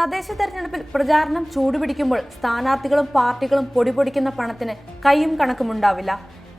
തദ്ദേശ തെരഞ്ഞെടുപ്പിൽ പ്രചാരണം ചൂടുപിടിക്കുമ്പോൾ സ്ഥാനാർത്ഥികളും പാർട്ടികളും പൊടിപൊടിക്കുന്ന പണത്തിന് കൈയും കണക്കുമുണ്ടാവില്ല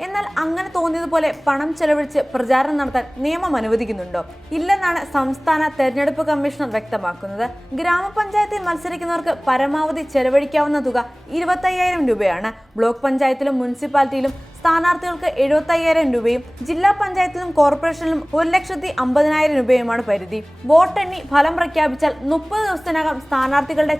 എന്നാൽ അങ്ങനെ തോന്നിയതുപോലെ പണം ചെലവഴിച്ച് പ്രചാരണം നടത്താൻ നിയമം അനുവദിക്കുന്നുണ്ടോ? ഇല്ലെന്നാണ് സംസ്ഥാന തെരഞ്ഞെടുപ്പ് കമ്മീഷണർ വ്യക്തമാക്കുന്നത്. ഗ്രാമപഞ്ചായത്തിൽ മത്സരിക്കുന്നവർക്ക് പരമാവധി ചെലവഴിക്കാവുന്ന തുക ഇരുപത്തയ്യായിരം രൂപയാണ്. ബ്ലോക്ക് പഞ്ചായത്തിലും മുനിസിപ്പാലിറ്റിയിലും സ്ഥാനാർത്ഥികൾക്ക് എഴുപത്തയ്യായിരം രൂപയും ജില്ലാ പഞ്ചായത്തിലും കോർപ്പറേഷനിലും ഒരു ലക്ഷത്തി അമ്പതിനായിരം രൂപയുമാണ് പരിധി. വോട്ടെണ്ണി ഫലം പ്രഖ്യാപിച്ചാൽ മുപ്പത് ദിവസത്തിനകം സ്ഥാനാർത്ഥികളുടെ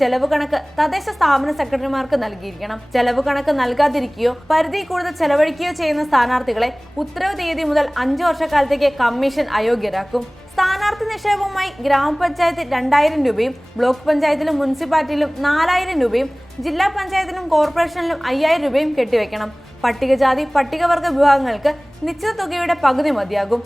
ചെലവ് കണക്ക് തദ്ദേശ സ്ഥാപന സെക്രട്ടറിമാർക്ക് നൽകിയിരിക്കണം. ചെലവ് കണക്ക് നൽകാതിരിക്കുകയോ പരിധി കൂടുതൽ ചെലവഴിക്കുകയോ ചെയ്യുന്ന സ്ഥാനാർത്ഥികളെ ഉത്തരവ് തീയതി മുതൽ അഞ്ചു വർഷക്കാലത്തേക്ക് കമ്മീഷൻ അയോഗ്യരാക്കും. സ്ഥാനാർത്ഥി നിക്ഷേപവുമായി ഗ്രാമപഞ്ചായത്തിൽ രണ്ടായിരം രൂപയും ബ്ലോക്ക് പഞ്ചായത്തിലും മുനിസിപ്പാലിറ്റിയിലും നാലായിരം രൂപയും ജില്ലാ പഞ്ചായത്തിലും കോർപ്പറേഷനിലും അയ്യായിരം രൂപയും കെട്ടിവെക്കണം. പട്ടികജാതി പട്ടികവർഗ വിഭാഗങ്ങൾക്ക് നിശ്ചിത തുകയുടെ പകുതി മതിയാകും.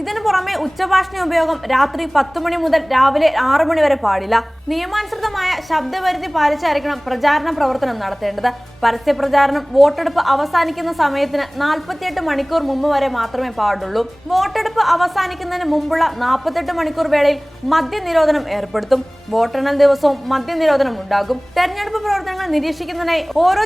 ഇതിനു പുറമെ ഉച്ചഭാഷണ ഉപയോഗം രാത്രി പത്ത് മണി മുതൽ രാവിലെ ആറു മണി വരെ പാടില്ല. നിയമാനുസൃതമായ ശബ്ദപരിധി പാലിച്ചായിരിക്കണം പ്രചാരണ പ്രവർത്തനം നടത്തേണ്ടത്. പരസ്യ പ്രചാരണം വോട്ടെടുപ്പ് അവസാനിക്കുന്ന സമയത്തിന് നാൽപ്പത്തിയെട്ട് മണിക്കൂർ മുമ്പ് വരെ മാത്രമേ പാടുള്ളൂ. വോട്ടെടുപ്പ് അവസാനിക്കുന്നതിന് മുമ്പുള്ള നാൽപ്പത്തെട്ട് മണിക്കൂർ വേളയിൽ മദ്യനിരോധനം ഏർപ്പെടുത്തും. വോട്ടെണ്ണൽ ദിവസവും മദ്യനിരോധനം ഉണ്ടാകും. തെരഞ്ഞെടുപ്പ് പ്രവർത്തനങ്ങൾ നിരീക്ഷിക്കുന്നതിനായി ഓരോ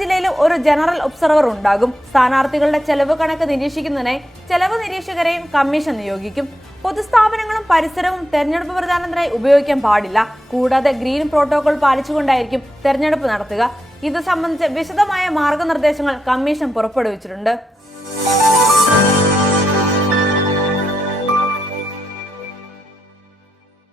ജില്ലയിലും ഒരു ജനറൽ ഒബ്സർവർ ഉണ്ടാകും. സ്ഥാനാർത്ഥികളുടെ ചെലവ് കണക്ക് നിരീക്ഷിക്കുന്നതിനായി ചെലവ് നിരീക്ഷകരെയും കമ്മീഷൻ നിയോഗിക്കും. പൊതുസ്ഥാപനങ്ങളും പരിസരവും തെരഞ്ഞെടുപ്പ് പ്രചാരണത്തിനായി ഉപയോഗിക്കാൻ പാടില്ല. കൂടാതെ ഗ്രീൻ പ്രോട്ടോകോൾ പാലിച്ചുകൊണ്ടായിരിക്കും തെരഞ്ഞെടുപ്പ് നടത്തുക. ഇത് സംബന്ധിച്ച് വിശദമായ മാർഗനിർദ്ദേശങ്ങൾ കമ്മീഷൻ പുറപ്പെടുവിച്ചിട്ടുണ്ട്.